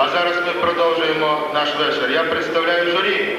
А зараз ми продовжуємо наш вечір. Я представляю журі.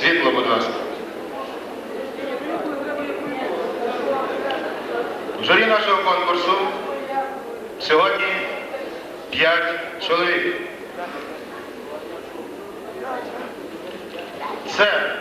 Світло, будь ласка. Журі нашого конкурсу сьогодні 5 чоловік. Це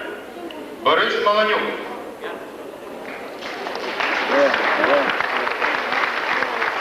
Борис Маланюк.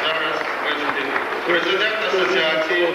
Зараз виступить президент Асоціації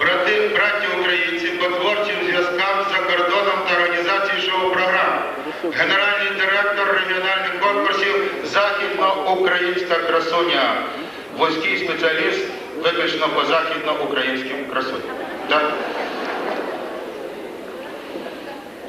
брати, браті українці по творчим зв'язкам за кордоном та організації шоу-програм. Генеральний директор регіональних конкурсів Західноукраїнська красуня. Вузький спеціаліст виключно по західноукраїнським красуням. Так?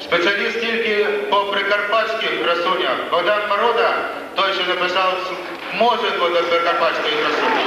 Спеціаліст тільки по прикарпатських красунях. Богдан Морода, той, що написав музику до прикарпатської красуні.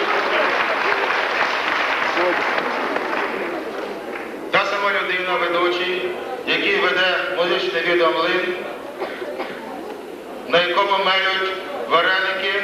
Та сама людина ведучий, який веде музичний відеомлин, на якому мелють вареники,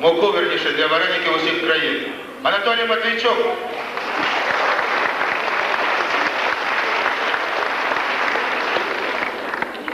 муку, верніше, для вареників усіх країн. Анатолій Матвійчук.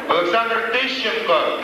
Олександр Тищенко,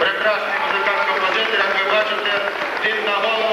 прекрасний музикант композитор, як ви бачите, він на голову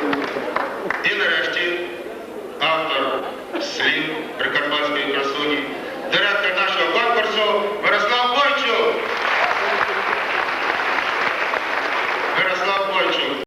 Thank you.